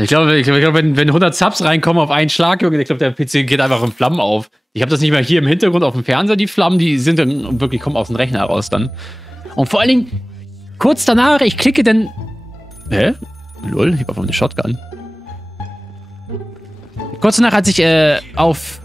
Ich glaube, ich glaube wenn, wenn 100 Subs reinkommen auf einen Schlag, Junge, ich glaube, der PC geht einfach in Flammen auf. Ich habe das nicht mehr hier im Hintergrund auf dem Fernseher, die Flammen, die sind dann wirklich, kommen aus dem Rechner raus dann. Und vor allen Dingen, kurz danach, ich klicke dann... Hä? Lol, ich habe einfach eine Shotgun. Kurz danach, als ich äh, auf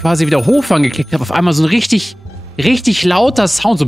quasi wieder hochfahren geklickt habe, auf einmal so ein richtig, richtig lauter Sound, so.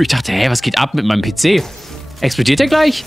Ich dachte, hä, was geht ab mit meinem PC? Explodiert der gleich?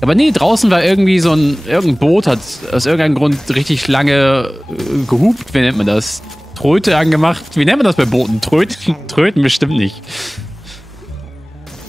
Aber nee, draußen war irgendwie so ein, irgendein Boot hat aus irgendeinem Grund richtig lange äh, gehupt. Wie nennt man das? Tröte angemacht. Wie nennt man das bei Booten? Tröten? Tröten bestimmt nicht.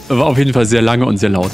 War auf jeden Fall sehr lange und sehr laut.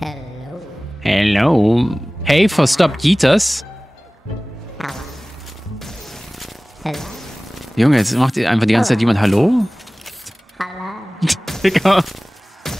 Hello. Hello. Hey for Stop Geeters. Hello. Junge, jetzt macht ihr einfach die ganze Zeit jemand Hallo? Hello.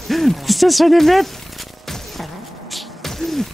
Was ist das für eine Map?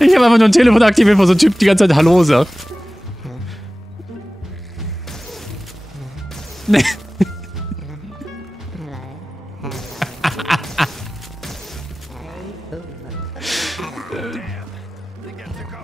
Ich habe einfach nur ein Telefon aktiviert, wo so ein Typ die ganze Zeit Hallo sagt. Nee.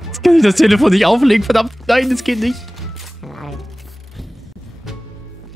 Jetzt kann ich das Telefon nicht auflegen, verdammt. Nein, das geht nicht.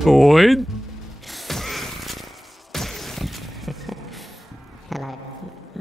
Moin.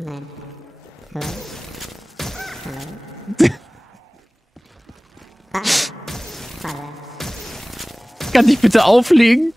Kann ich bitte auflegen?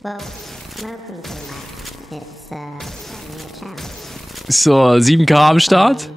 So, 7K am Start.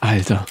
Alter.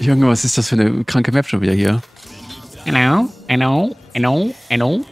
Junge, was ist das für eine kranke Map schon wieder hier? Hello, hello, hello, hello. Much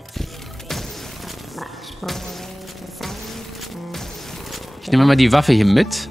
Ich nehme mal die Waffe hier mit.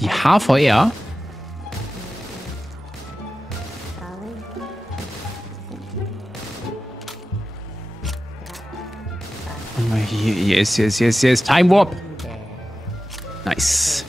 Die HVR. Yes, yes, yes, yes. Time Warp. Nice.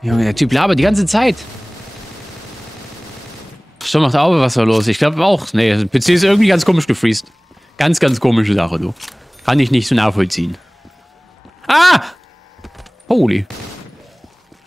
Junge, der Typ labert die ganze Zeit. Schon macht auch was war los. Ich glaube auch. Nee, PC ist irgendwie ganz komisch gefreezed. Ganz, ganz komische Sache, du. Kann ich nicht so nachvollziehen. Ah! Holy.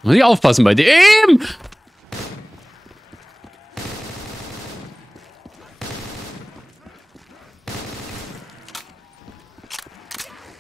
Muss ich aufpassen bei dem.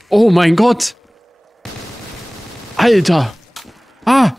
Oh mein Gott. Alter. Ah.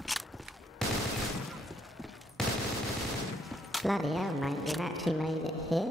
Bloody hell, mate, you've actually made it here?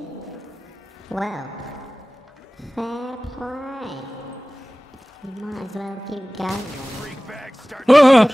Well, fair play. You might as well keep going. ah.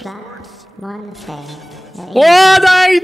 Oh nein.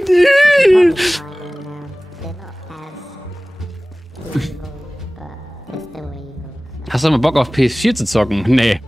Hast du mal Bock auf PS4 zu zocken? Nee.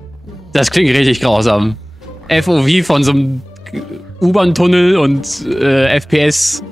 Das klingt richtig grausam. FOV von so einem U-Bahn-Tunnel und äh, FPS.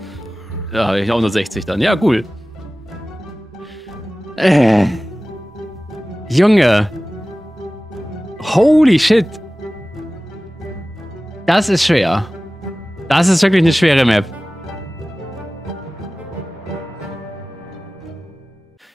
Ja, hab ich auch nur 60 dann. Ja, cool. Äh. Junge. Holy shit. Das ist schwer. Das ist wirklich eine schwere Map.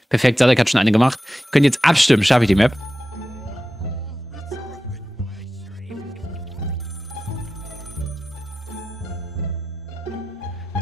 Perfekt, Sadek hat schon eine gemacht. Könnt jetzt abstimmen. Schaffe ich die Map?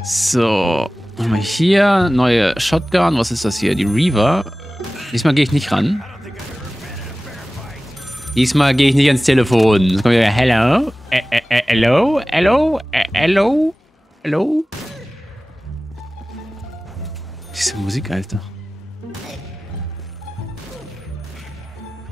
So. Nochmal hier. Neue Shotgun. Was ist das hier? Die Reaver. Diesmal gehe ich nicht ran. Diesmal gehe ich nicht ans Telefon. Jetzt kommt wieder Hello? Ä ä ä hello? Hello? Ä hello? Hello? Diese Musik, Alter.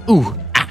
Uh. Ah.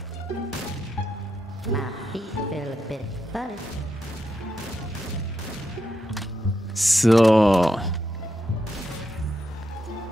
So.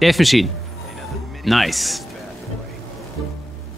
Death Machine. Nice.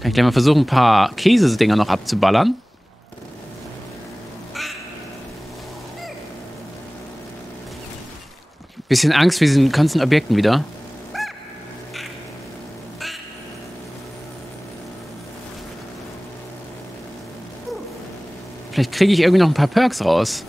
Kann ich gleich mal versuchen, ein paar Käsedinger noch abzuballern. Bisschen Angst vor diesen ganzen Objekten wieder. Vielleicht kriege ich irgendwie noch ein paar Perks raus.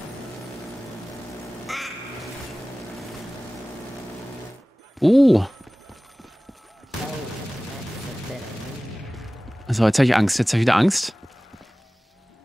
Oh. So, jetzt habe ich Angst. Jetzt habe ich wieder Angst.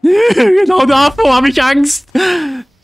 genau davor habe ich Angst.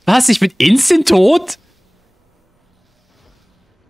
Was? Ich bin instant tot?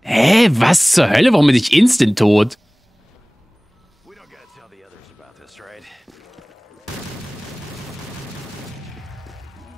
Hä? Was zur Hölle? Warum bin ich instant tot?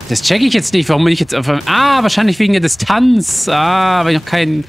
Das checke ich jetzt nicht. Warum bin ich jetzt einfach... Ah, wahrscheinlich wegen der Distanz. Ah, weil ich noch kein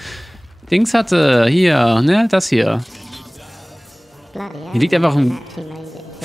Dings hatte. Hier, ne? Das hier. Hier liegt einfach ein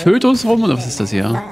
Fötus rum oder was ist das hier?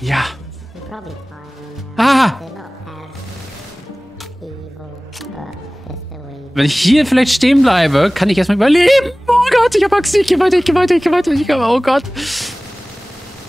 Ja. Ah! Wenn ich hier vielleicht stehen bleibe, kann ich erstmal überleben. Oh Gott, ich habe Angst. Ich gehe weiter, ich gehe weiter, ich gehe weiter, ich gehe weiter. Oh Gott.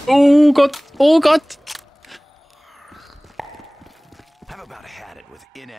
Oh Gott. Oh Gott.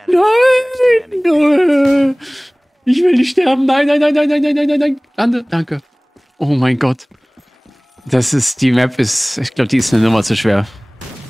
Nein! Äh, Ich will nicht sterben. Nein, nein, nein, nein, nein, nein, nein, nein, nein. Lande, danke. Oh mein Gott. Das ist, die Map ist, ich glaube, die ist eine Nummer zu schwer.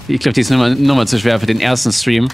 Ich glaube, die ist eine Nummer, Nummer zu schwer für den ersten Stream.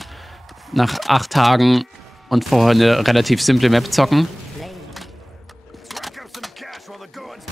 Nach acht Tagen und vorher eine relativ simple Map zocken. Going's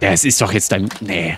Das ist doch jetzt dein, nee.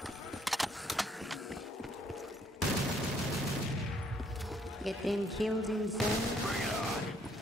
Get them kills inside.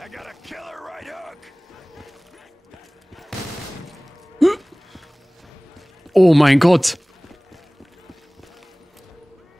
I got a killer right hook. Oh mein Gott.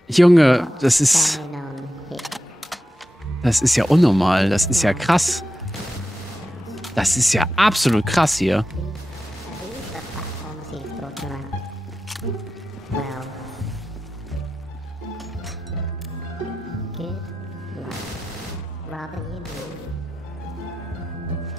Junge, das ist, on das ist ja unnormal. Das ist ja krass. Das ist ja absolut krass hier.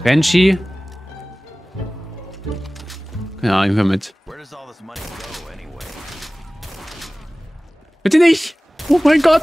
Banshee. Ja, nehmen wir mit. Bitte nicht! Oh mein Gott!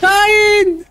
Nein!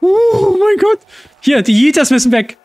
Oh mein Gott! Hier, die Jitas müssen weg!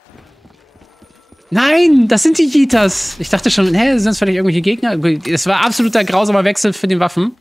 Nein, das sind die Jitas! Ich dachte schon, hä, sind das vielleicht irgendwelche Gegner? Das war absoluter grausamer Wechsel für die Waffen.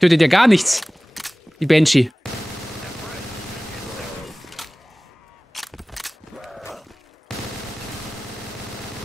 Tötet ja gar nichts. Die Banshee.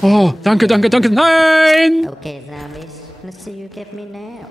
Oh, danke, danke, danke. Nein! Okay, zombies. Let's see you get me now.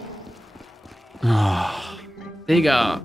Digga.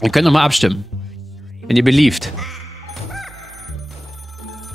Ihr könnt nochmal abstimmen. Wenn ihr beliebt.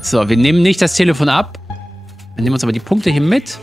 So, wir nehmen nicht das Telefon ab. Wir nehmen uns aber die Punkte hier mit.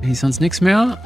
Hier ist sonst nichts mehr.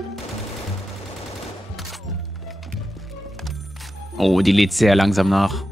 Oh, die lädt sehr langsam nach.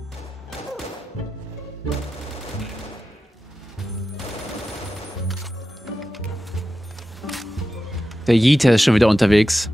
Der Yeeter ist schon wieder unterwegs.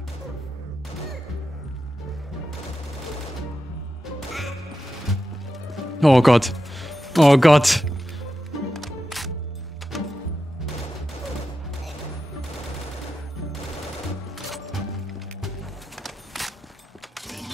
Oh Gott. Oh Gott.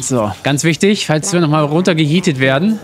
So, ganz wichtig, falls wir nochmal runtergehietet werden.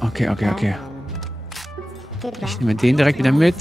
Okay, okay, okay. Ich nehme den direkt wieder mit.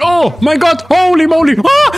Oh mein Gott! Holy moly! Ah!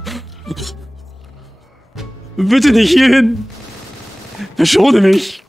Bitte nicht hierhin! Verschone mich!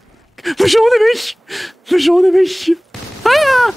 Verschone mich! Verschone mich! Ah!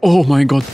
Oh mein Gott.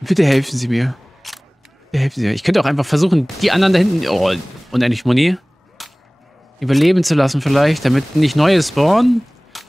Bitte helfen Sie mir. Bitte helfen Sie mir. Ich könnte auch einfach versuchen, die anderen da hinten... Oh, unendlich Moni. Überleben zu lassen vielleicht, damit nicht neue spawnen,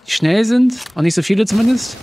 die schnell sind. Auch nicht so viele zumindest.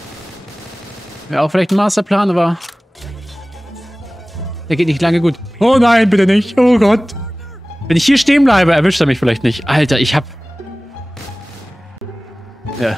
Wäre auch vielleicht ein Masterplan, aber... Der geht nicht lange gut. Oh nein, bitte nicht. Oh Gott. Wenn ich hier stehen bleibe, erwischt er mich vielleicht nicht. Alter, ich hab... Ja.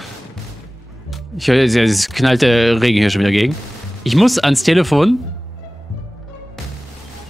Ich höre, es- knallt der Regen hier schon wieder gegen. Ich muss ans Telefon.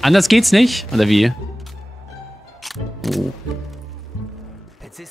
Anders geht's nicht. Oder wie?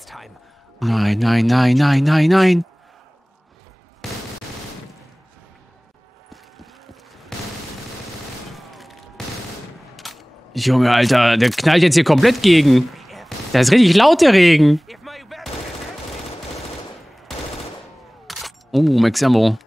Time. Nein, nein, nein, nein, nein, nein. Junge, Alter, der knallt jetzt hier komplett gegen. Der ist richtig laut, der Regen. Oh, Max Ammo.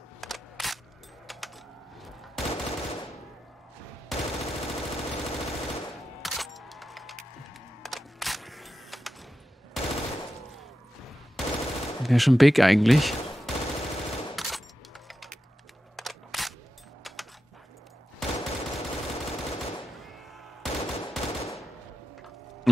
Wäre schon big eigentlich.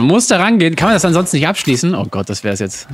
Man muss da rangehen. Kann man das ansonsten nicht abschließen? Oh Gott, das wäre es jetzt.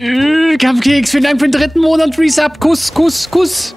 Äh, Kampfkeks, vielen Dank für den dritten Monat Resub. Kuss, Kuss, Kuss.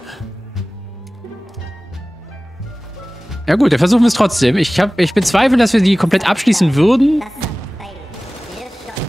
Ja gut, dann versuchen wir es trotzdem. Ich, hab, ich bezweifle, dass wir die komplett abschließen würden.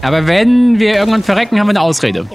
Aber wenn wir irgendwann verrecken, haben wir eine Ausrede.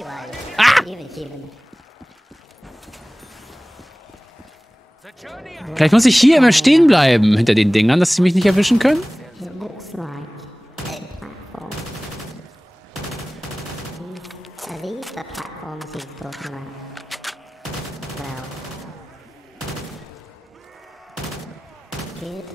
Vielleicht muss ich hier immer stehen bleiben hinter den Dingern, dass sie mich nicht erwischen können.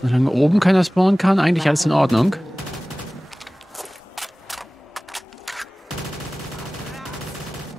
Solange oben keiner spawnen kann, eigentlich alles in Ordnung.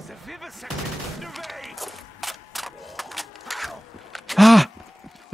The vivisection is underway. Ah!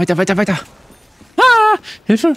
Weiter, weiter, weiter. Ah! Hilfe!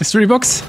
Mystery Box.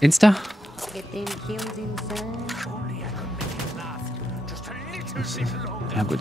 Insta. Ja, gut.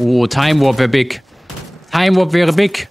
Oh, Time Warp wäre big. Time Warp wäre big.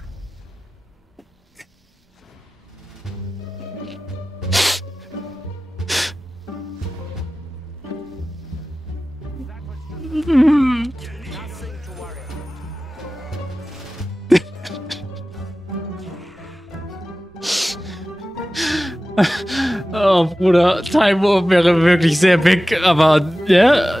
Time Warp wäre wirklich sehr big, aber ja.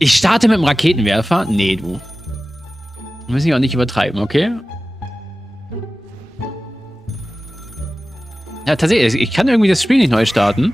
Ich starte mit dem Raketenwerfer? Nee, du. Müssen ja auch nicht übertreiben, okay? Ja, tatsächlich, ich kann irgendwie das Spiel nicht neu starten.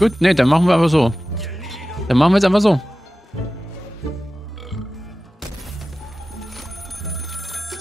Gut, nee, dann machen wir aber so. Dann machen wir jetzt einfach so.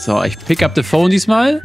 So, ich pick up the phone diesmal.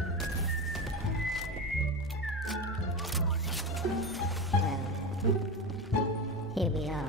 Here we are.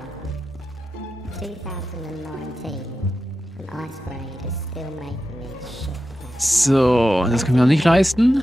2019. And Ice Braid is still making me shit. So, das können wir noch nicht leisten.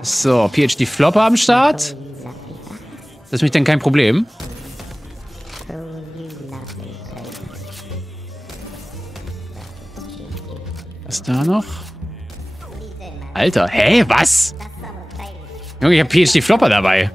So, PhD Flopper am Start. Das ist mich dann kein Problem. Ist da noch? Alter, hä, was? Junge, ich hab PhD Flopper dabei.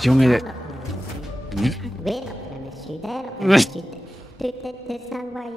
Junge, you're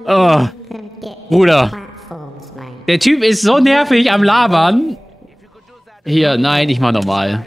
Oh. Bruder. der Typ ist so nervig am Labern. Hier, nein, ich mach nochmal.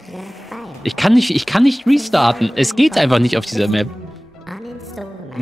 Ich kann nicht, ich kann nicht restarten. Es geht einfach nicht auf dieser Map.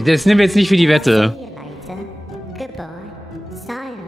Das nehmen wir jetzt nicht für die Wette.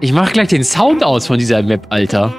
Ich mach gleich den Sound aus von dieser Map, Alter.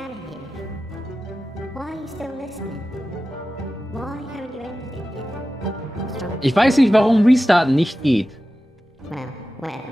Ich weiß nicht, warum Restarten nicht geht.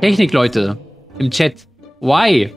Technik, Leute. Im Chat. Why?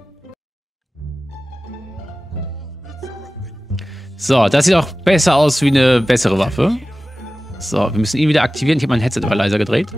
So, das sieht auch besser aus wie eine bessere Waffe. So, wir müssen ihn wieder aktivieren. Ich habe mein Headset aber leiser gedreht.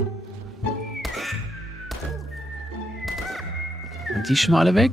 Und die Schmale weg.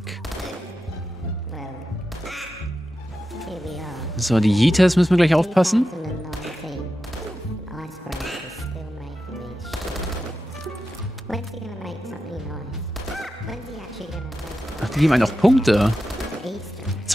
So, die Yeeters müssen wir gleich aufpassen. Ach, die geben einen auch Punkte.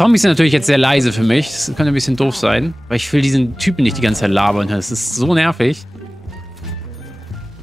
Zombies sind natürlich jetzt sehr leise für mich. Das könnte ein bisschen doof sein. Weil ich will diesen Typen nicht die ganze Zeit labern. Das ist so nervig.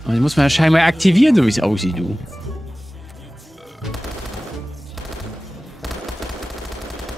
Aber den muss man ja scheinbar aktivieren, so wie es aussieht, du.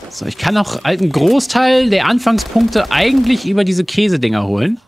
So, ich kann auch einen Großteil der Anfangspunkte eigentlich über diese Käsedinger holen.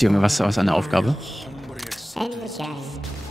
Junge, was, was eine Aufgabe. end the game.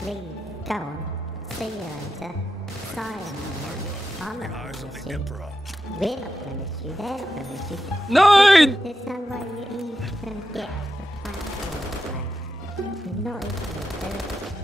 Leave. Go. See you Nein!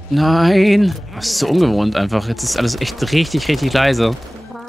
Nein. Das ist so ungewohnt einfach. Jetzt ist alles echt richtig, richtig leise.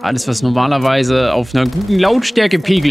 Alles, was normalerweise auf einer guten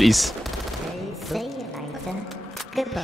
ist. Goodbye.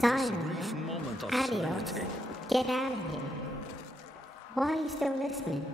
Sayonara. Adios. Get out of here. Why are you still listening?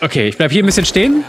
Okay, ich bleib hier ein bisschen stehen.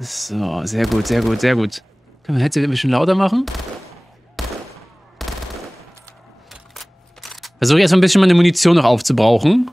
So, sehr gut, sehr gut, sehr gut. Können wir Headset ein bisschen lauter machen? Versuche erstmal ein bisschen meine Munition noch aufzubrauchen.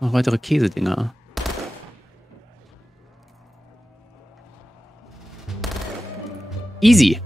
Noch weitere Käsedinger. Easy.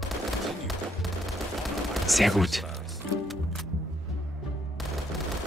Sehr gut.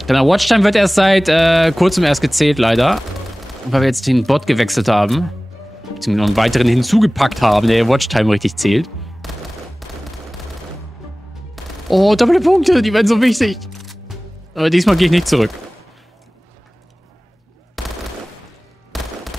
Genau, Watchtime wird erst seit äh, kurzem erst gezählt, leider. Weil wir jetzt den Bot gewechselt haben. Beziehungsweise noch einen weiteren hinzugepackt haben, der Watchtime richtig zählt. Oh, doppelte Punkte, die werden so wichtig. Aber diesmal gehe ich nicht zurück.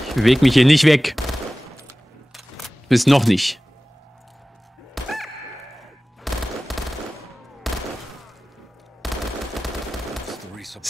Ich bewege mich hier nicht weg. Bis noch nicht.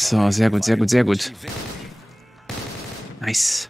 So, sehr gut, sehr gut, sehr gut. Nice.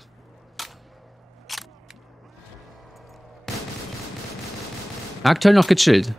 Aktuell noch gechillt.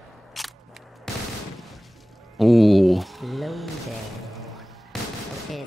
Oh. Hello there. Okay,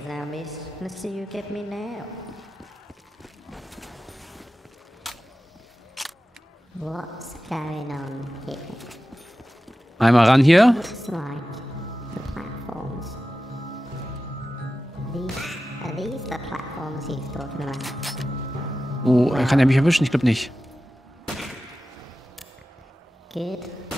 Oh, kann er mich erwischen? Ich glaube nicht.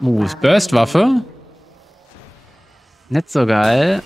Oh, ist Burst-Waffe. Nicht so geil.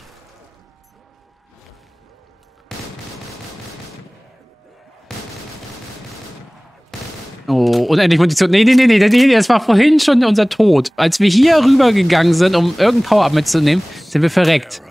Oh, unendlich Munition. Nee, nee, nee, nee, nee, nee, das war vorhin schon unser Tod. Als wir hier rübergegangen sind, um irgendein Power-Up mitzunehmen, sind wir verreckt.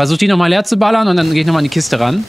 Ich versuche die nochmal leer zu ballern und dann gehe ich nochmal an die Kiste ran.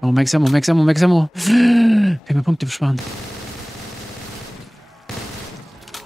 Oh, Max Ammo, Max Ammo, Max Ammo. Wir haben mir Punkte besparen.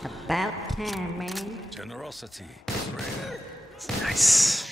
About time, man. Generosity is rare. Nice.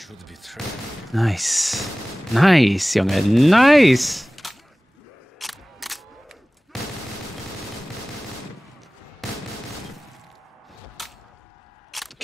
Nice. Nice, Junge. Nice.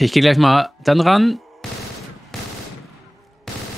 Okay, ich gehe gleich mal dann ran.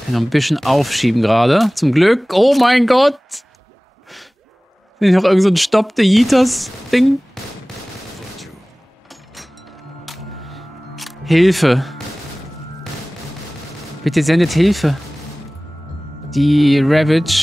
Kann noch ein bisschen aufschieben gerade. Zum Glück. Oh mein Gott. Bin noch irgend so ein Stopp der Yeeters-Ding? Hilfe. Bitte sendet Hilfe. Die Ravage.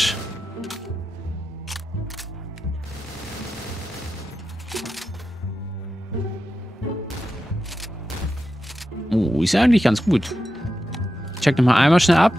Oh, ist ja eigentlich ganz gut. Check nochmal einmal schnell ab.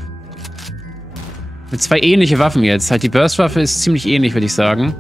Mit zwei ähnliche Waffen jetzt. Halt die Burstwaffe ist ziemlich ähnlich, würde ich sagen.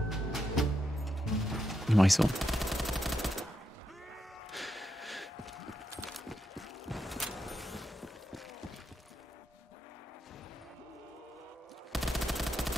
Mach ich so.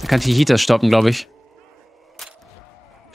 Da kann ich die Heater stoppen, glaube ich.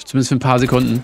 Zumindest für ein paar Sekunden.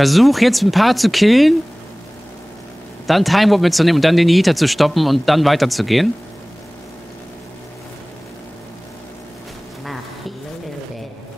Versuch jetzt ein paar zu killen. Dann Time Warp mitzunehmen und dann den Heater zu stoppen und dann weiterzugehen.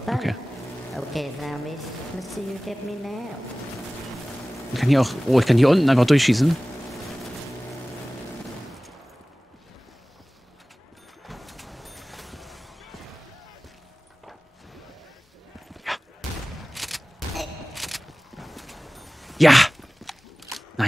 Okay. Ich kann hier auch. Oh, ich kann hier unten einfach durchschießen.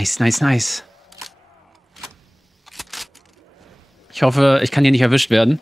Nice, nice, nice. Ich hoffe, ich kann hier nicht erwischt werden.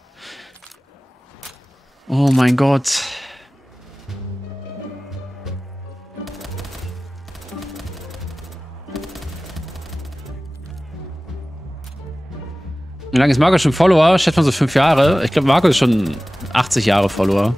Oh mein Gott. Wie lange ist Marco schon Follower? Schätzt mal so fünf Jahre. Ich glaube, Marco ist schon 80 Jahre Follower.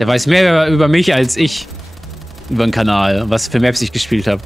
Der weiß mehr über mich als ich. Über den Kanal. Was für Maps ich gespielt habe.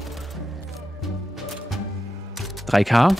3K?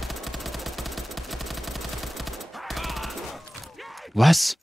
Was?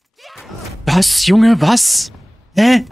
Was, Junge? Was? Hä?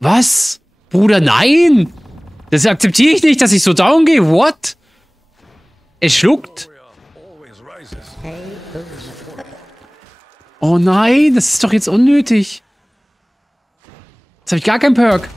Was? Bruder, nein! Das akzeptiere ich nicht, dass ich so down gehe. What? Es schluckt. Oh nein, das ist doch jetzt unnötig. Jetzt habe ich gar keinen Perk.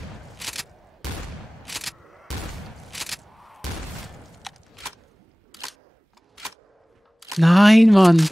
Nein, Mann.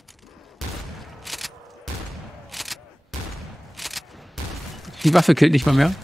Die Waffe killt nicht mal mehr.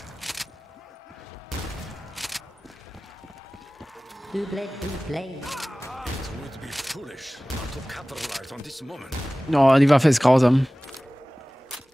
Oh, die Waffe ist grausam.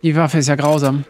Die Waffe ist ja grausam.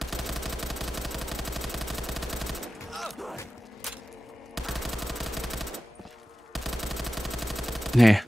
Nee.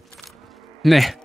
Nee. Toll. We must show our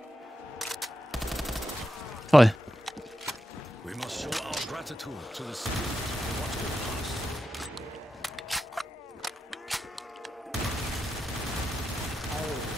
gratitude to the spirit of what will pass.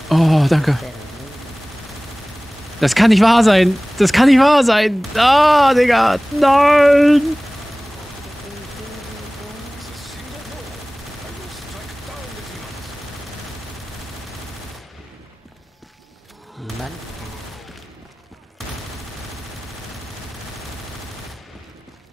Oh, danke. Das kann nicht wahr sein. Das kann nicht wahr sein. Ah, Digga. Nein. Money.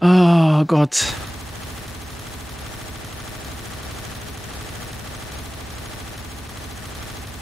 Oh Gott.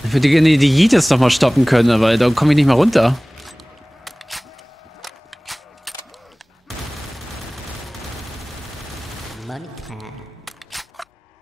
Ich würde gerne die Yeetas noch mal stoppen können, aber da komme ich nicht mal runter.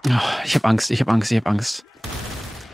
Oh, ich habe Angst, ich habe Angst, ich habe Angst.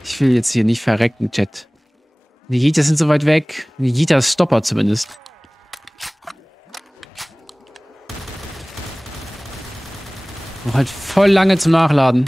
Ich will jetzt hier nicht verrecken, Chat. Die Yeetas sind so weit weg. Die Yeetas Stopper zumindest. Halt voll lange zum Nachladen.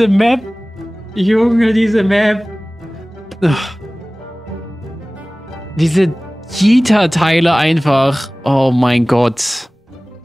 Diese Map. Junge, diese Map. Ach. Diese Jita-Teile einfach. Oh mein Gott.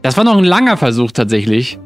Das war noch ein langer Versuch tatsächlich.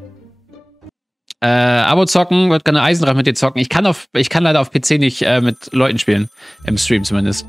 Äh, Abo zocken, wird gerne Eisendrache mit dir zocken. Ich kann, auf, ich kann leider auf PC nicht äh, mit Leuten spielen. Im Stream zumindest.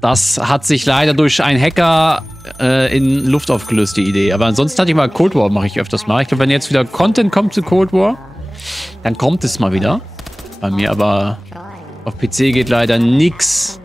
Das hat sich leider durch einen Hacker äh, in Luft aufgelöst, die Idee. Aber ansonsten hatte ich mal Cold War, mache ich öfters mal. Ich glaube, wenn jetzt wieder Content kommt zu Cold War, dann kommt es mal wieder. Bei mir aber auf PC geht leider nix.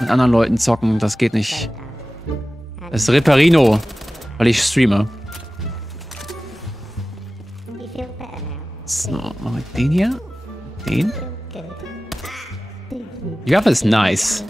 Mit anderen Leuten zocken, das geht nicht. Das ist Reparino, weil ich streame. So, mach ich den hier. Den. Die Waffe ist nice.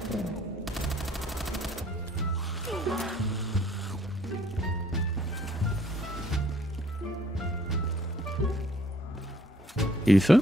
Hilfe?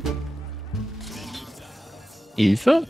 Hilfe?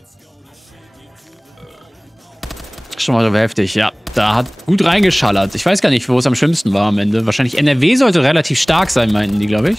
Schon mal so heftig, ja. Da hat gut reingeschallert. Ich weiß gar nicht, wo es am schlimmsten war am Ende. Wahrscheinlich NRW sollte relativ stark sein, meinten die, glaube ich.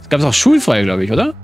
Es gab es auch schulfrei, glaube ich, oder?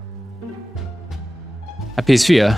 Ah, PS4.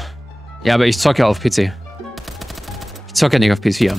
Ja, aber ich zocke ja auf PC. Ich zocke ja nicht auf PS4.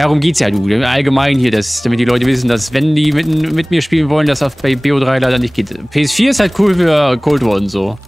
Darum geht's ja, du. Allgemein hier, dass, damit die Leute wissen, dass wenn die mit, mit mir spielen wollen, das auf bei BO3 leider nicht geht. PS4 ist halt cool für Cold War und so.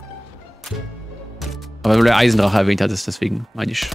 Aber weil der Eisendrache erwähnt hat, ist deswegen, meine ich.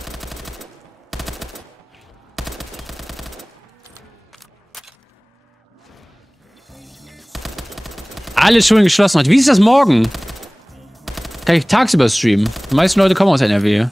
Alle Schulen geschlossen hat. Wie ist das morgen? Kann ich tagsüber streamen? Die meisten Leute kommen aus NRW.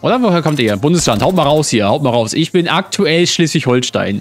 Oder woher kommt ihr? Bundesland, haut mal raus hier, haut mal raus. Ich bin aktuell Schleswig-Holstein.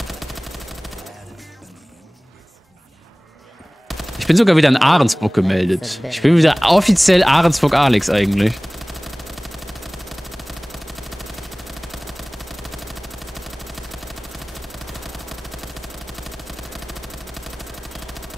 Ich bin sogar wieder in Ahrensburg gemeldet. Ich bin wieder offiziell Ahrensburg-Alex eigentlich.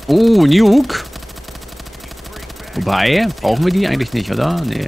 Oh, Nuke. Wobei, brauchen wir die eigentlich nicht, oder? Nee.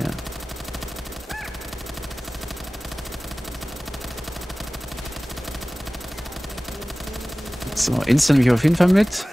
So, Instant mich auf jeden Fall mit.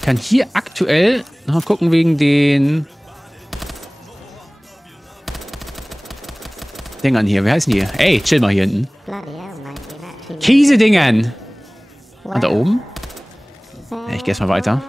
Kann hier aktuell noch mal gucken wegen den Dingern hier. Wie heißen die? Ey, chill mal hier hinten. Käsedingern. Und da oben? Ja, ich geh erst mal weiter.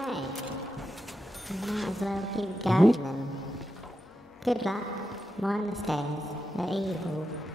Might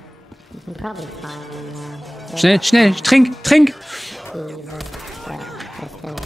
Schnell, schnell, trink, trink.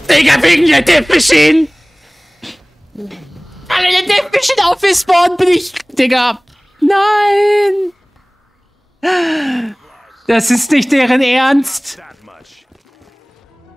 Digga, wegen der Death Machine! Weil der Death Machine aufgespawnt bin ich, Digga. Nein! Das ist nicht deren Ernst.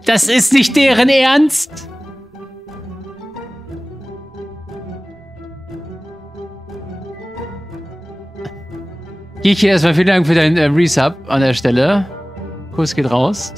Das ist nicht deren Ernst. Kiki, erstmal vielen Dank für deinen äh, Resub an der Stelle. Kuss geht raus.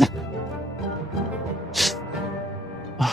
Oh,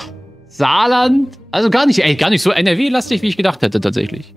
Saarland? Also gar nicht, ey, gar nicht so NRW-lastig, wie ich gedacht hätte, tatsächlich.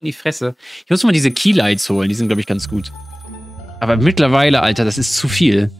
In die Fresse. Ich muss mal diese Keylights holen, die sind, glaube ich, ganz gut. Aber mittlerweile, Alter, das ist zu viel.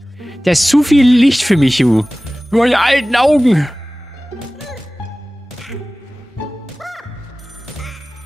Das ist zu viel Licht für mich, Ju. Meine alten Augen.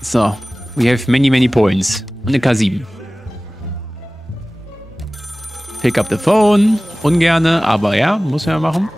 So. We have many, many points. Und eine K7. Pick up the phone. Ungerne, aber ja, muss man ja machen.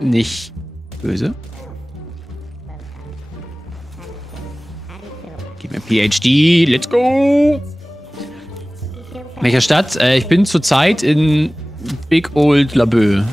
Nicht böse. Gib mir PhD. Let's go. Welcher Stadt? Äh, ich bin zurzeit in Big Old Laboe.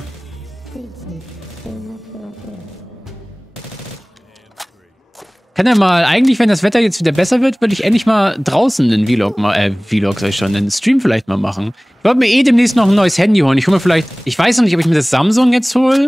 Kann ja mal, eigentlich, wenn das Wetter jetzt wieder besser wird, würde ich endlich mal draußen einen Vlog mal, äh, Vlog sag ich schon, einen Stream vielleicht mal machen. Ich wollte mir eh demnächst noch ein neues Handy holen. Ich hole mir vielleicht, ich weiß noch nicht, ob ich mir das Samsung jetzt hole.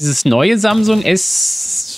Dieses neue Samsung S20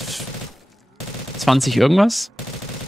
irgendwas.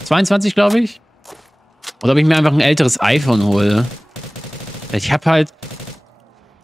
22, glaube ich. Oder ob ich mir einfach ein älteres iPhone hole. Ich habe halt.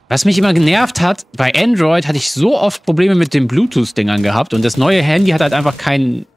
Was mich immer genervt hat, bei Android hatte ich so oft Probleme mit den Bluetooth-Dingern gehabt und das neue Handy hat halt einfach kein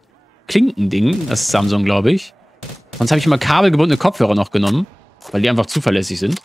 Klinkending. Das ist Samsung, glaube ich. Sonst habe ich immer kabelgebundene Kopfhörer noch genommen, weil die einfach zuverlässig sind.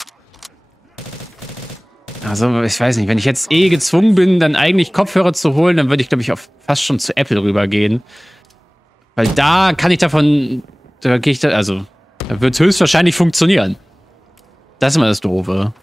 Also, ich weiß nicht, wenn ich jetzt eh gezwungen bin, dann eigentlich Kopfhörer zu holen, dann würde ich, glaube ich, auf fast schon zu Apple rübergehen. Weil da kann ich davon, da gehe ich da, also, da wird es höchstwahrscheinlich funktionieren. Das ist immer das Doofe.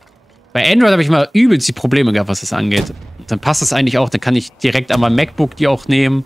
Bei Android habe ich mal übelst die Probleme gehabt, was das angeht. Dann passt das eigentlich auch, dann kann ich direkt meinem MacBook die auch nehmen,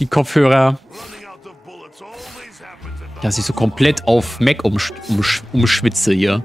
die Kopfhörer, dass ich so komplett auf Mac umsch umsch umschwitze hier.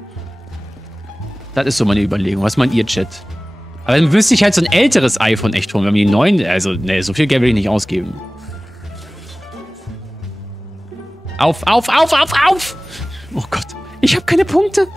Das ist so meine Überlegung. Was meint ihr, Chat? Aber dann müsste ich halt so ein älteres iPhone echt holen, wenn wir die neuen, also, ne, so viel Geld will ich nicht ausgeben. Auf, auf, auf, auf, auf! Oh Gott, ich habe keine Punkte.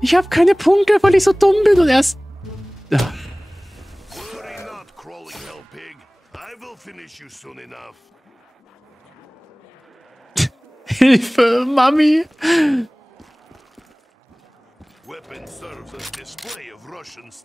Ich habe keine Punkte, weil ich so dumm bin und erst... Ah. Hilfe, Mami!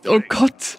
Oh. Gott!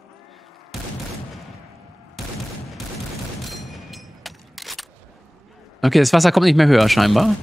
Okay, das Wasser kommt nicht mehr höher, scheinbar.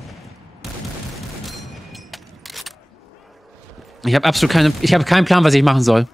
Ich habe absolut keine... Ich habe keinen Plan, was ich machen soll.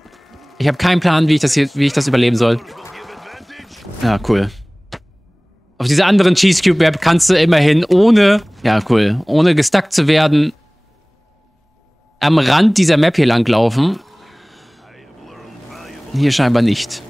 Ich habe keinen Plan, wie ich das hier, wie ich das überleben soll. Ja, cool. Auf dieser anderen Cheese Cube Map kannst du immerhin ohne, ja cool, ohne gestuckt zu werden, am Rand dieser Map hier langlaufen. Hier scheinbar nicht.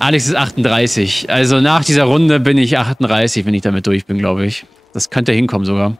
Alex ist 38. Also nach dieser Runde bin ich 38, wenn ich damit durch bin, glaube ich. Das könnte hinkommen sogar.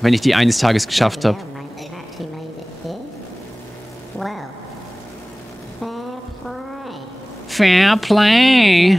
Wenn ich die eines Tages geschafft habe. Well, mate, they've actually made it here. Well, fair play.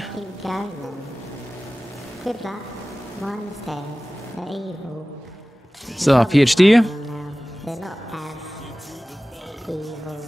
So, PhD.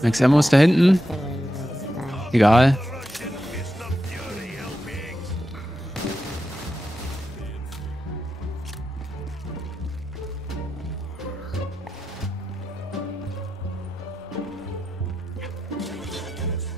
Max Ammo ist da hinten. Egal.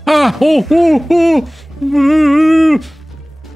Ah, oh, oh, oh. Äh,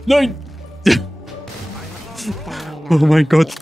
Nein. Oh mein Gott.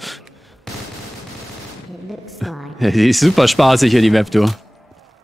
Die ist super spaßig hier, die Map, du.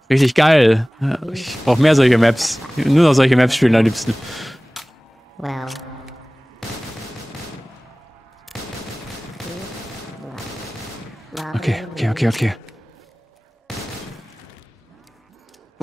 Richtig geil. Ich brauch mehr solche Maps. Nur noch solche Maps spielen am liebsten. Well. Okay, okay, okay, okay.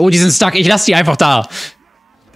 Oh, die sind stuck. Ich lasse die einfach da.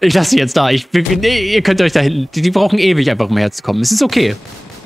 Ich lasse die jetzt da. Ich, nee, ihr könnt euch da hinten. Die, die brauchen ewig einfach um herzukommen. Es ist okay.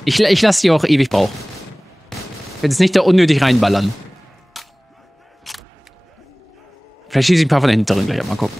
Ich, ich lasse die auch ewig brauchen. Wenn es nicht da unnötig reinballern. Vielleicht schieße ich ein paar von den hinteren gleich mal gucken.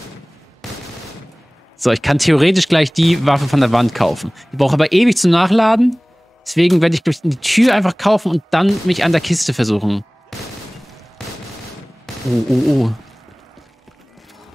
So, ich kann theoretisch gleich die Waffe von der Wand kaufen. Die braucht aber ewig zum Nachladen. Deswegen werde ich durch die Tür einfach kaufen und dann mich an der Kiste versuchen. Oh, oh, oh.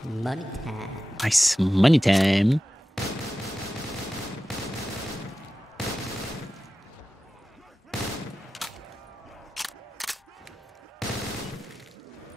Money time. Nice. Money time.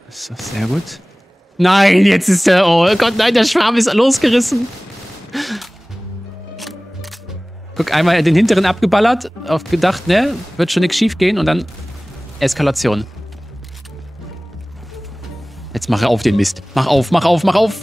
So, sehr gut. Nein, jetzt ist der... Oh Gott, nein, der Schwarm ist losgerissen. Guck, einmal den hinteren abgeballert, auf gedacht, ne, wird schon nichts schief gehen und dann Eskalation. Jetzt mach auf den Mist. Mach auf, mach auf, mach auf.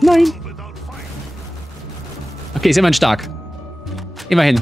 Nein. Okay, ist immerhin stark. Immerhin.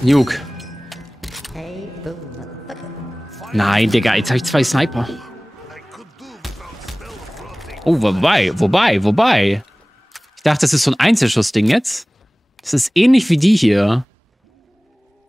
Nuke. Nein, Digga, jetzt habe ich zwei Sniper. Oh, wobei, wobei, wobei. Ich dachte, das ist so ein Einzelschussding jetzt. Das ist ähnlich wie die hier.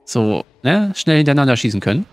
So, ne? Schnell hintereinander schießen können.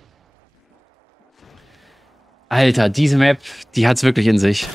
Alter, diese Map, die hat's wirklich in sich.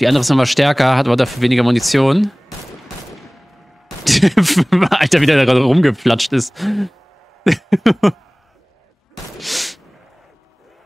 Die andere ist nochmal stärker, hat aber dafür weniger Munition. Alter, wie der da gerade rumgeplatscht ist.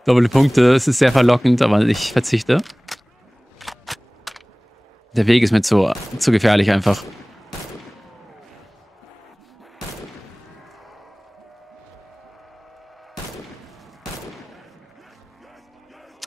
Doppelte Punkte, es ist sehr verlockend, aber ich verzichte. Der Weg ist mir zu, zu gefährlich einfach.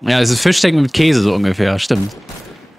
Ja, es ist Fischdenken mit Käse so ungefähr, stimmt.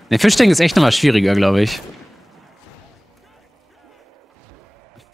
Ne, Fischdenken ist echt nochmal schwieriger, glaube ich.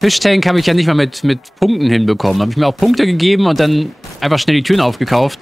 Fishtank habe ich ja nicht mal mit, mit Punkten hinbekommen. Habe ich mir auch Punkte gegeben und dann einfach schnell die Türen aufgekauft.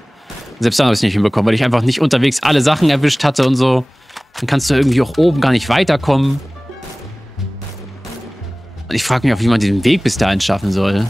Selbst dann habe ich es nicht hinbekommen, weil ich einfach nicht unterwegs alle Sachen erwischt hatte und so. Dann kannst du irgendwie auch oben gar nicht weiterkommen. Und ich frage mich auch, wie man den Weg bis dahin schaffen soll.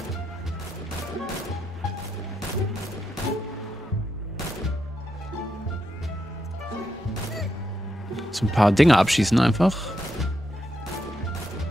So ein paar Dinge abschießen einfach.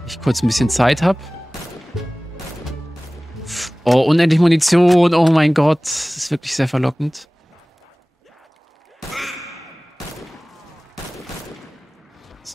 Ich kurz ein bisschen Zeit habe. Oh, unendlich Munition. Oh mein Gott. Das ist wirklich sehr verlockend.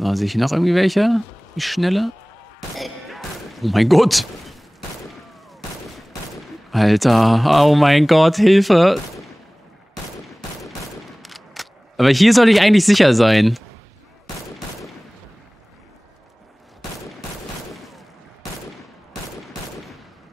So, sehe ich noch irgendwie welche? Die schnelle? Oh mein Gott. Alter. Oh mein Gott. Hilfe. Aber hier soll ich eigentlich sicher sein.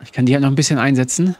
Ich kann die halt noch ein bisschen einsetzen.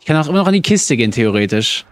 Ich kann auch immer noch an die Kiste gehen, theoretisch.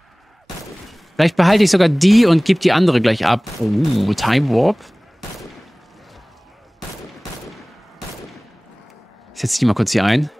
Vielleicht behalte ich sogar die und gebe die andere gleich ab. Oh, Time Warp. Ich setze die mal kurz hier ein.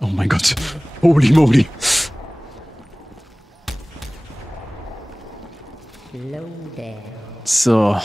Oh mein Gott. Holy moly. So.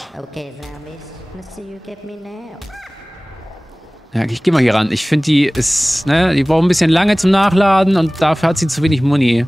Ja, ich gehe mal hier ran. Ich finde, die ist, ne, die braucht ein bisschen lange zum Nachladen und dafür hat sie zu wenig Muni.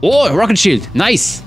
Oh, Rocket Shield. Nice.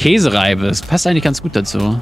Käsereibe. Das passt eigentlich ganz gut dazu.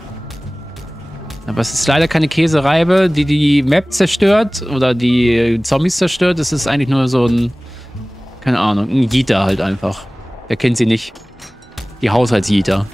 Aber es ist leider keine Käsereibe, die die Map zerstört oder die Zombies zerstört. Es ist eigentlich nur so ein, keine Ahnung, ein Jeter halt einfach. Wer kennt sie nicht? Die Haushaltsjeter.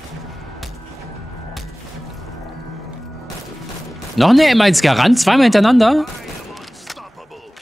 Noch eine M1 Garant? Zweimal hintereinander? Unstoppable.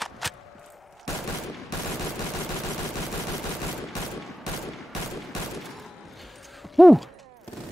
Huh.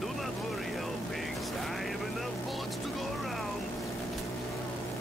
Do not worry, hell pigs. I have enough bullets to go around.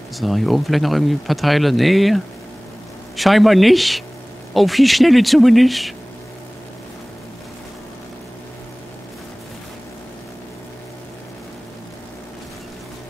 So, hier oben vielleicht noch irgendwie ein paar Teile. Nee. Scheinbar nicht. Auf die Schnelle zumindest.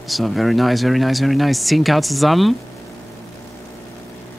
So, very nice, very nice, very nice. 10k zusammen.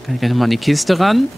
Kann ich gleich nochmal an die Kiste ran.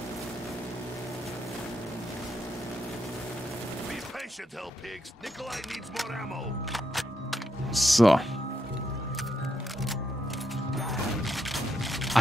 Be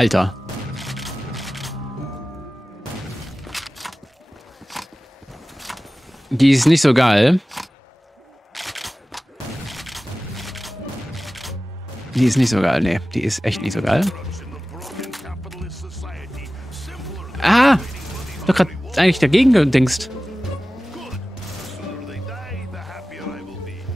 Alter. Die ist nicht so geil. Die ist nicht so geil, nee. Die ist echt nicht so geil. Ah! Doch grad eigentlich dagegen be.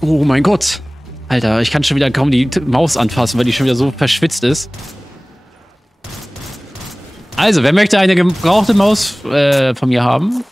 Oh mein Gott. Alter, ich kann schon wieder kaum die Maus anfassen, weil die schon wieder so verschwitzt ist. Also, wer möchte eine gebrauchte Maus äh, von mir haben?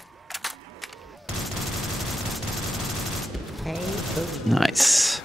Nice.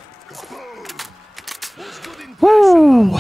Puh.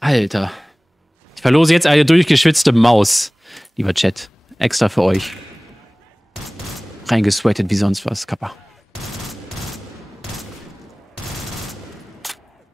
Alter. Ich verlose jetzt eine durchgeschwitzte Maus. Lieber Chat. Extra für euch. Reingesweatet wie sonst was, Kappa.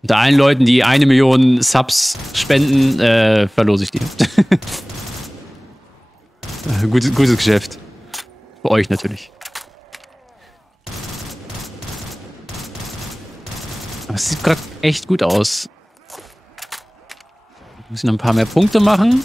Unter allen Leuten, die eine Million Subs spenden, äh, verlose ich die. Gutes, gutes Geschäft. Für euch natürlich. Aber es sieht gerade echt gut aus. Wir müssen noch ein paar mehr Punkte machen.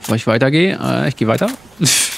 Bevor ich weitergehe. Äh, ich gehe weiter.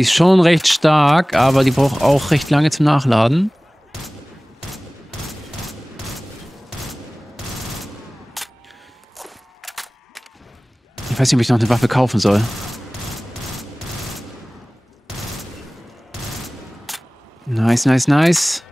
Die ist schon recht stark, aber die braucht auch recht lange zum Nachladen. Ich weiß nicht, ob ich noch eine Waffe kaufen soll. Nice, nice, nice.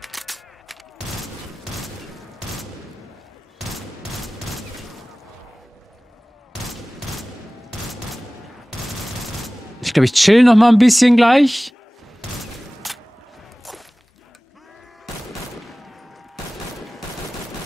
Glaube, ich chill noch mal ein bisschen gleich.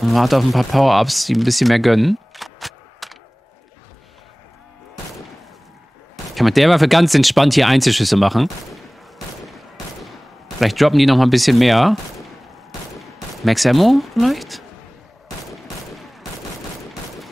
Und warte auf ein paar Power-Ups, die ein bisschen mehr gönnen. Ich kann mit der Waffe ganz entspannt hier Einzelschüsse machen. Vielleicht droppen die noch mal ein bisschen mehr. Max Ammo vielleicht?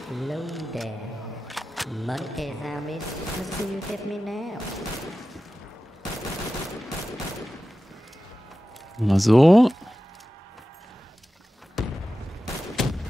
Hello there. Monkey zombies, let's see you get me now. Mal so.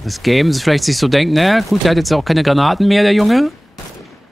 Das Game ist vielleicht sich so denkt, na gut, der hat jetzt auch keine Granaten mehr, der Junge.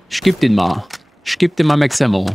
Ich geb den mal. Ich geb den mal Max Ammo.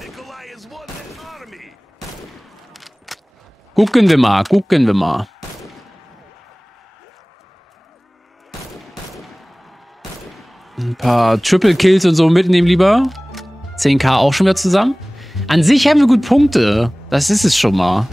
Nikolai is one man army. Gucken wir mal, gucken wir mal. Ein paar Triple Kills und so mitnehmen lieber. 10k auch schon wieder zusammen. An sich haben wir gut Punkte. Das ist es schon mal.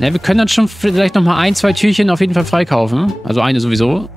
Ja, wir können dann schon vielleicht noch mal ein, zwei Türchen auf jeden Fall freikaufen. Also eine sowieso.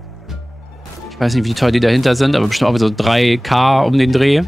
Ich weiß nicht, wie teuer die dahinter sind, aber bestimmt auch so 3k um den Dreh.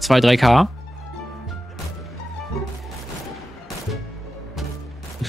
2, 3k.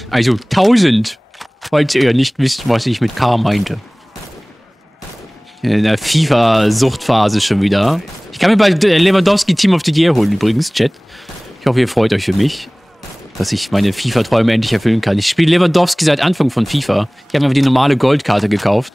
Also 1000. Falls ihr nicht wisst, was ich mit K meinte. In der FIFA-Suchtphase schon wieder. Ich kann mir bei Lewandowski Team of the Year holen übrigens, Chat. Ich hoffe, ihr freut euch für mich, dass ich meine FIFA-Träume endlich erfüllen kann. Ich spiele Lewandowski seit Anfang von FIFA. Ich habe mir die normale Goldkarte gekauft.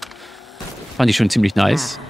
Fand ich schon ziemlich nice.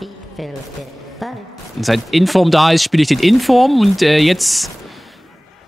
Und seit Inform da ist, spiele ich den Inform und äh, jetzt,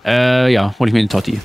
äh, ja, hole ich mir den Totti.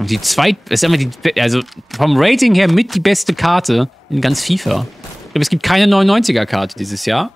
Und die zweit, ist immer die, also vom Rating her mit die beste Karte in ganz FIFA. Ich glaube, es gibt keine 99er-Karte dieses Jahr.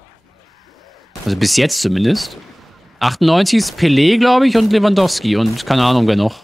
Also bis jetzt zumindest. 98 ist Pelé, glaube ich, und Lewandowski und keine Ahnung, wer noch.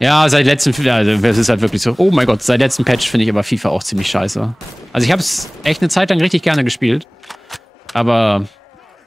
Ja, seit letzten, also es ist halt wirklich so, oh mein Gott, seit letzten Patch finde ich aber FIFA auch ziemlich scheiße. Also ich habe es echt eine Zeit lang richtig gerne gespielt. Aber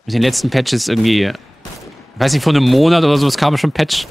mit den letzten Patches irgendwie, ich weiß nicht, vor einem Monat oder so, es kam schon ein Patch.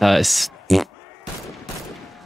Da ist,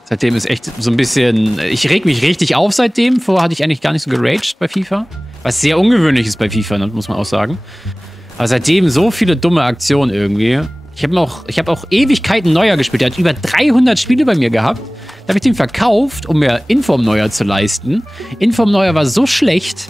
seitdem ist echt so ein bisschen, ich reg mich richtig auf seitdem. Vorher hatte ich eigentlich gar nicht so geraged bei FIFA. Was sehr ungewöhnlich ist bei FIFA, ne, muss man auch sagen. Aber seitdem so viele dumme Aktionen irgendwie. Ich habe auch, hab auch Ewigkeiten Neuer gespielt. Der hat über 300 Spiele bei mir gehabt. Da habe ich den verkauft, um mir Inform Neuer zu leisten. Inform Neuer war so schlecht.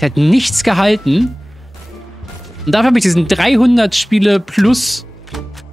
Der hat nichts gehalten. Und dafür habe ich diesen 300 Spiele plus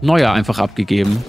Neuer einfach abgegeben.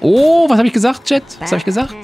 Oh, was habe ich gesagt, Chat? Was habe ich gesagt?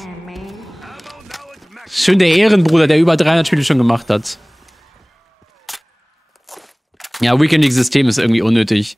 Schön der Ehrenbruder, der über 300 Spiele schon gemacht hat. Ja, Weekend League-System ist irgendwie unnötig.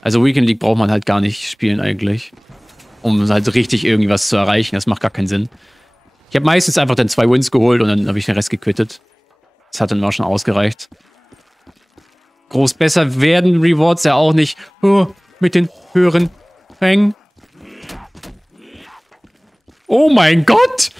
Also Weekend League braucht man halt gar nicht spielen eigentlich. Um halt richtig irgendwie was zu erreichen. Das macht gar keinen Sinn. Ich habe meistens einfach dann zwei Wins geholt und dann habe ich den Rest gequittet. Das hat dann auch schon ausgereicht. Groß besser werden Rewards ja auch nicht. Oh, mit den höheren Rängen. Oh mein Gott!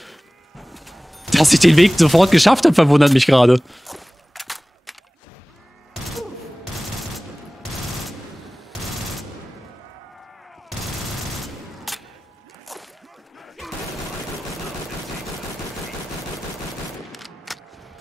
Dass ich den Weg sofort geschafft habe, verwundert mich gerade.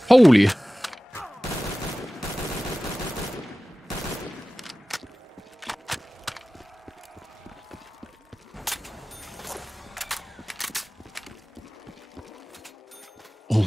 Holy.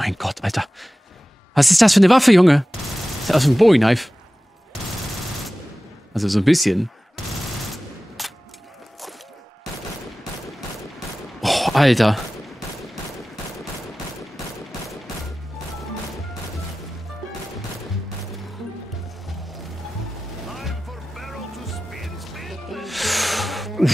Mein Gott, Alter. Was ist das für eine Waffe, Junge? Das ist aus dem Bowie Knife. Also so ein bisschen. Oh, Alter.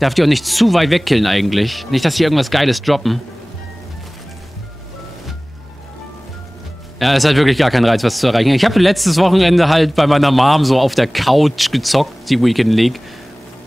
Darf die auch nicht zu weit wegkillen eigentlich. Nicht, dass die irgendwas Geiles droppen. Ja, es hat wirklich gar keinen Reiz, was zu erreichen. Ich habe letztes Wochenende halt bei meiner Mom so auf der Couch gezockt, die Weekend League.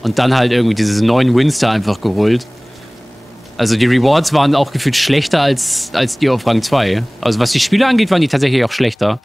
Und dann halt irgendwie diese neuen Wins da einfach geholt. Also die Rewards waren auch gefühlt schlechter als, als die auf Rang 2. Also was die Spiele angeht, waren die tatsächlich auch schlechter.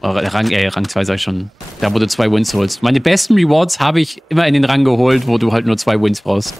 Oh, Rang, äh, Rang 2 sag ich schon. Da, wo du zwei Wins holst. Meine besten Rewards habe ich immer in den Rang geholt, wo du halt nur zwei Wins brauchst.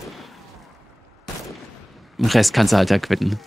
Den Rest kannst du halt erquitten.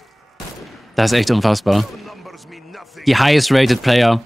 Das ist echt unfassbar. Die highest rated Player.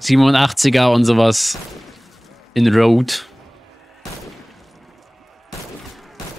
87er und sowas. In Road.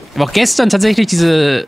Ich habe auch gestern tatsächlich diese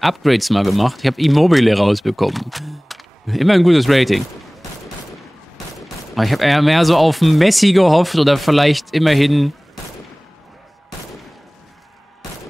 Upgrades mal gemacht. Ich habe Immobile rausbekommen. Immer ein gutes Rating. Ich habe eher mehr so auf Messi gehofft oder vielleicht immerhin.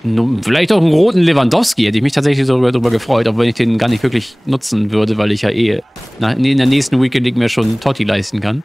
Vielleicht auch einen roten Lewandowski. Hätte ich mich tatsächlich darüber, darüber gefreut, auch wenn ich den gar nicht wirklich nutzen würde, weil ich ja eh na, in der nächsten Weekend League mir schon Totti leisten kann.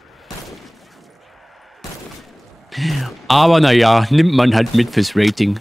Aber naja, nimmt man halt mit fürs Rating.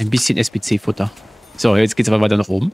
Ein bisschen SPC-Futter. So, jetzt geht's aber weiter nach oben.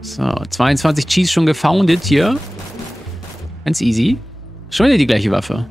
So, 22 Cheese schon gefoundet hier. Ganz easy. Schon wieder die gleiche Waffe.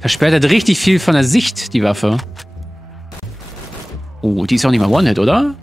Versperrt halt richtig viel von der Sicht, die Waffe. Oh, die ist auch nicht mal One-Hit, oder?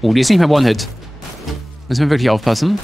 Oh, die ist nicht mehr One-Hit. Müssen wir wirklich aufpassen.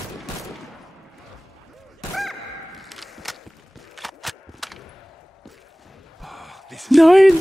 Nein!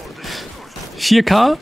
4K?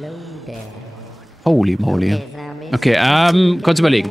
Loader. Holy moly. Okay, ähm, kurz überlegen.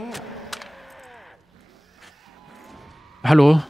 Hallo?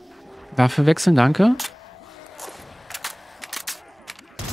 Waffe wechseln, danke.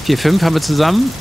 4, 5 haben wir zusammen.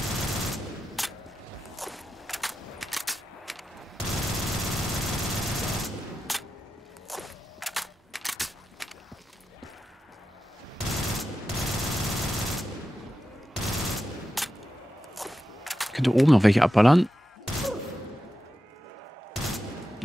Ich könnte oben noch welche abballern.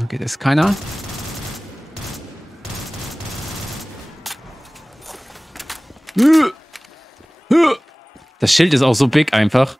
Okay, da ist keiner. Das Schild ist auch so big einfach.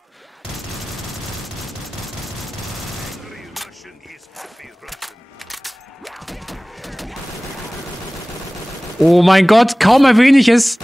Oh mein Gott, kaum erwähne ich es.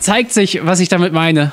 Zeigt sich, was ich damit meine.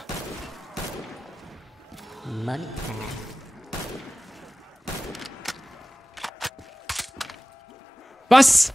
Was?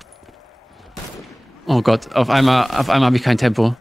Oh Gott, auf einmal, auf einmal habe ich kein Tempo.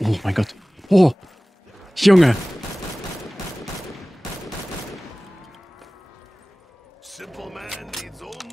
Oh mein Gott. Oh, Junge.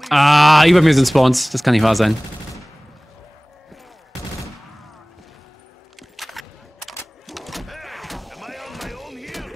Ah, über mir sind Spawns. Das kann nicht wahr sein. Am I on my own here?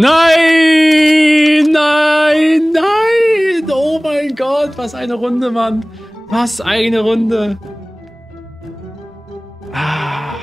Nein! Nein! Nein! Oh mein Gott, was eine Runde, Mann. Was eine Runde. Ah,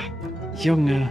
Junge.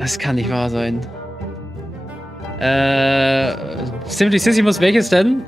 Das kann nicht wahr sein. Äh, Simplicissimus, welches denn?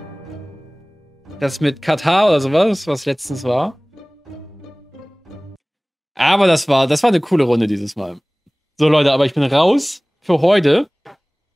Das mit Katar oder sowas, was letztens war. Aber das war, das war eine coole Runde dieses Mal. So, Leute, aber ich bin raus für heute.